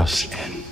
us in.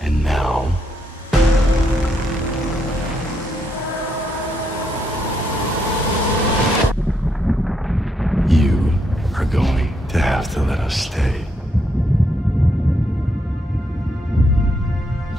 And now. You are going to have to let us stay.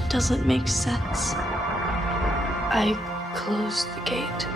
Doesn't make sense. I closed the gate.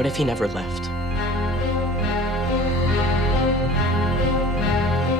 What if he never left?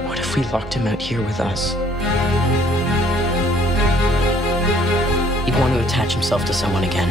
What if we locked him out here with us? He'd want to attach himself to someone again.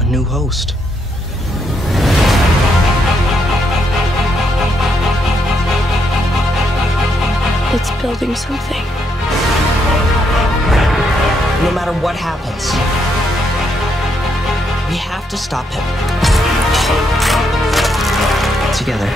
A new host. It's building something. Matter what happens, we have to stop him. Together.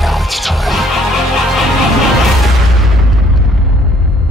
Now it's time.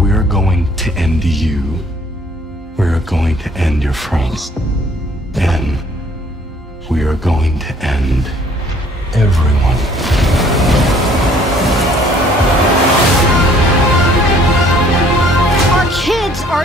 We are going to end you. We are going to end your friends. And we are going to end everyone.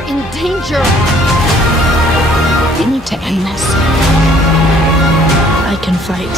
In danger. We need to end this. I can fight.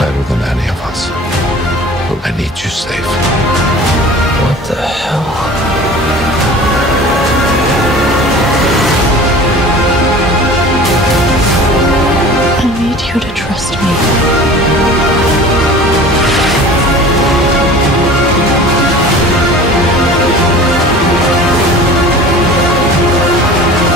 better than any of us. But I need you safe. What the hell?